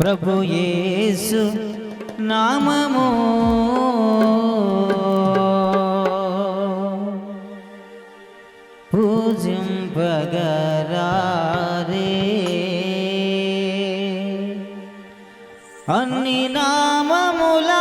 ప్రభు యేసు నామము. పూజింపగరారే. అన్ని నామముల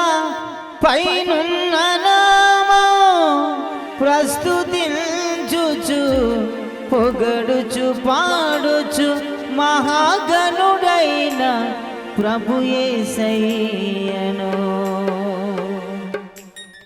పైనున్న నామో ప్రస్తుతించుచు పొగడుచు పాడుచు మహాగనుడైన ప్రభుయే సయ్యను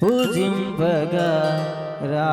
పూజింపగా రా.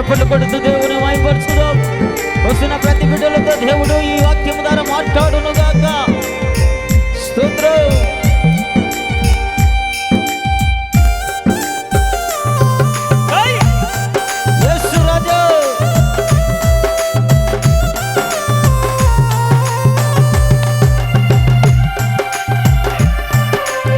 చప్పట్లు కొడుతూ దేవుని వాయిపరచుదాం. వస్తున్న ప్రతి బిడ్డలతో దేవుడు ఈ వాక్యం ద్వారా మాట్లాడును గాక. స్తోత్రం.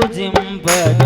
ಪೂಜಿಂಪದ